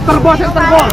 Center ball, center ball.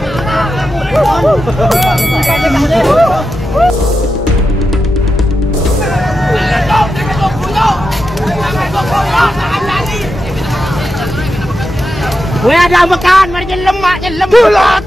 Weh ada makan, mari jelam mak jelam. Bulat.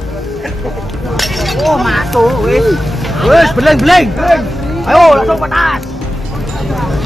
Oh masuk wis. Wes, beleng, beleng. Ayo, langsung panas.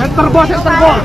Center ball, center ball.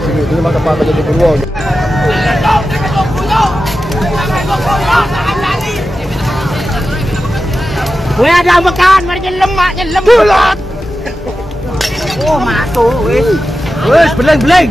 Sini, ini mah tempat jadi beruang. Weh ada makan, mari jelam mak jelam. Bulat. Oh masuk wis. Wes, beleng, beleng.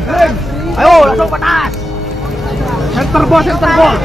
Ayo, langsung panas. Center ball, center ball.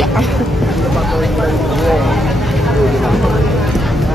Yeah.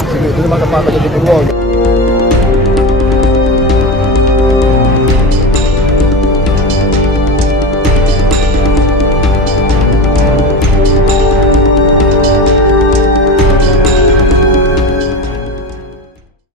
Sige, ito naman kapapagod yung